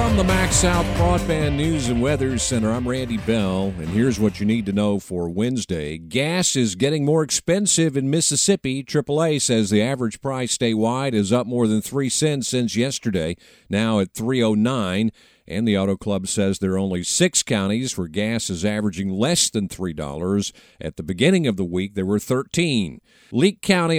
From the MaxxSouth Broadband News and Weather Center, I'm Randy Bell, and here's what you need to know for Wednesday. Gas is getting more expensive in Mississippi. AAA says the average price statewide is up more than 3 cents since yesterday, now at 309. And the Auto Club says there are only six counties where gas is averaging less than $3. At the beginning of the week, there were 13. Leake County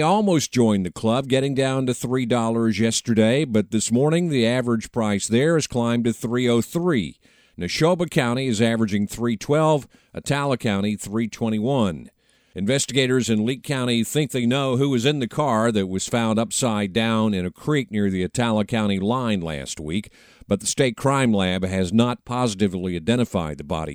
almost joined the club, getting down to $3 yesterday, but this morning the average price there has climbed to 303. Neshoba County is averaging 312, Attala County 321. Investigators in Leake County think they know who was in the car that was found upside down in a creek near the Attala County line last week, but the state crime lab has not positively identified the body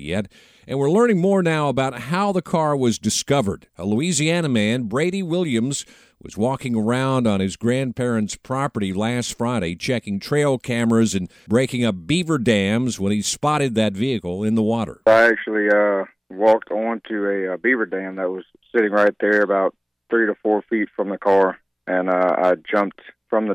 yet. And we're learning more now about how the car was discovered. A Louisiana man, Brady Williams, was walking around on his grandparents' property last Friday, checking trail cameras and breaking up beaver dams when he spotted that vehicle in the water. I actually uh, walked onto a, a beaver dam that was sitting right there about three to four feet from the car, and uh, I jumped from the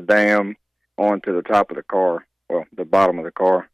dam onto the top of the car, well, the bottom of the car,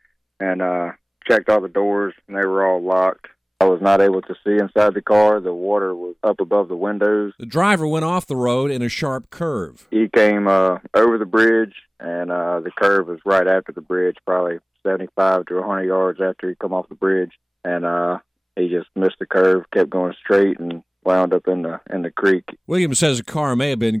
and uh, checked all the doors, and they were all locked. I was not able to see inside the car. The water was up above the windows. The driver went off the road in a sharp curve. He came uh, over the bridge, and uh, the curve was right after the bridge, probably 75 to a 100 yards after he come off the bridge. And uh, he just missed the curve, kept going straight, and wound up in the in the creek. Williams says the car may have been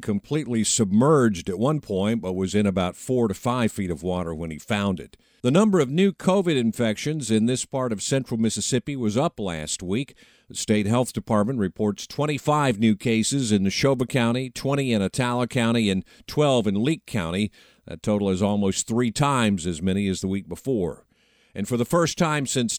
completely submerged at one point, but was in about four to five feet of water when he found it. The number of new COVID infections in this part of central Mississippi was up last week. The state health department reports 25 new cases in Neshoba County, 20 in Attala County, and 12 in Leake County. That total is almost three times as many as the week before. And for the first time since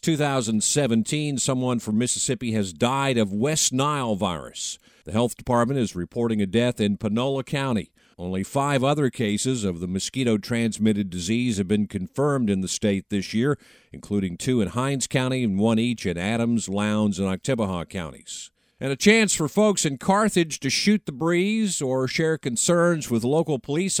2017, someone from Mississippi has died of West Nile virus. The health department is reporting a death in Panola County. Only five other cases of the mosquito transmitted disease have been confirmed in the state this year, including two in Hinds County and one each in Adams, Lowndes, and Oktibbeha counties and a chance for folks in Carthage to shoot the breeze or share concerns with local police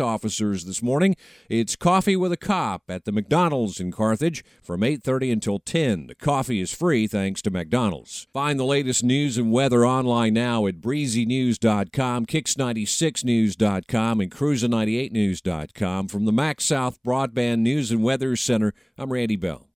officers this morning. It's Coffee with a Cop at the McDonald's in Carthage from 8:30 until 10. The coffee is free thanks to McDonald's. Find the latest news and weather online now at breezynews.com, kicks96news.com, and cruiser98news.com. From the MaxxSouth Broadband News and Weather Center, I'm Randy Bell.